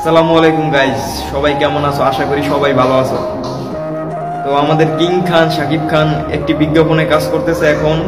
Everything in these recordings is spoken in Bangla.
আসসালামু আলাইকুম গাইজ সবাই কেমন আছো? আশা করি সবাই ভালো আছো। তো আমাদের কিং খান শাকিব খান একটি বিজ্ঞাপনে কাজ করতেছে এখন।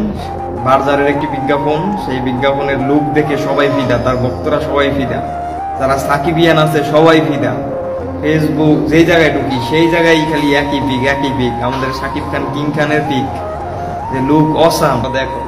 বার্জারের একটি বিজ্ঞাপন। সেই বিজ্ঞাপনের লুক দেখে সবাই ফিদা, তার ভক্তরা সবাই ফিদা। যারা সাকিবিয়ান আছে, সবাই ফিদা। ফেসবুক যেই জায়গায় ঢুকি, সেই জায়গায় খালি একই পিক একই পিক আমাদের শাকিব খান কিং খানের পিক যে লুক অসাম দেখো,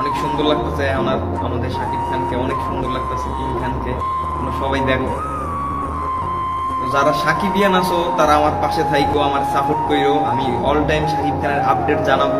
অনেক সুন্দর লাগতেছে। আমার, আমাদের শাকিব খানকে অনেক সুন্দর লাগতেছে, কিং খানকে। সবাই দেখো। যারা সাকিবিয়ান আছো, তারা আমার পাশে থাইকো, আমার সাপোর্ট করিও। আমি অল টাইম শাকিব খানের আপডেট জানাব।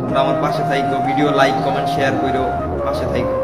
তোমরা আমার পাশে থাইকো ভিডিও লাইক কমেন্ট শেয়ার করিও। পাশে থাইকো।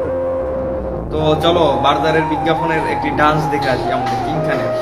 তো চলো বারদারের বিজ্ঞাপনের একটি ডান্স দেখে আসি, আমাদের কিং খানের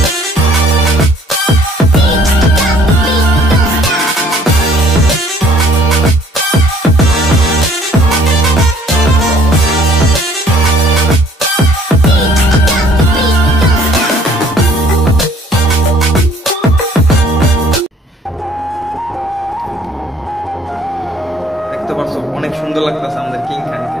দেখতে পারছ? অনেক সুন্দর লাগতেছে আমাদের কিং খানকে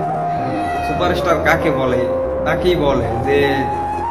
সুপারস্টার কাকে বলে? তাকেই বলে যে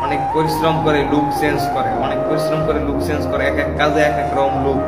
অনেক পরিশ্রম করে লুক চেঞ্জ করে। অনেক পরিশ্রম করে লুক চেঞ্জ করে। এক এক কাজে এক এক রকম লুক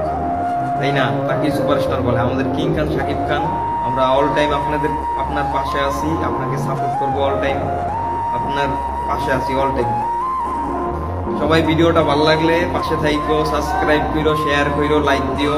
তাই না? তাকেই সুপারস্টার বলে। আমাদের কিং খান শাকিব খান আমরা অল টাইম আপনাদের, আপনার পাশে আছি। আপনাকে সাপোর্ট করব অল টাইম আপনার পাশে আছি অল টাইম সবাই ভিডিওটা ভালো লাগলে পাশে থাইকো সাবস্ক্রাইব করো শেয়ার করো লাইক দিও।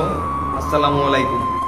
আসসালামু আলাইকুম।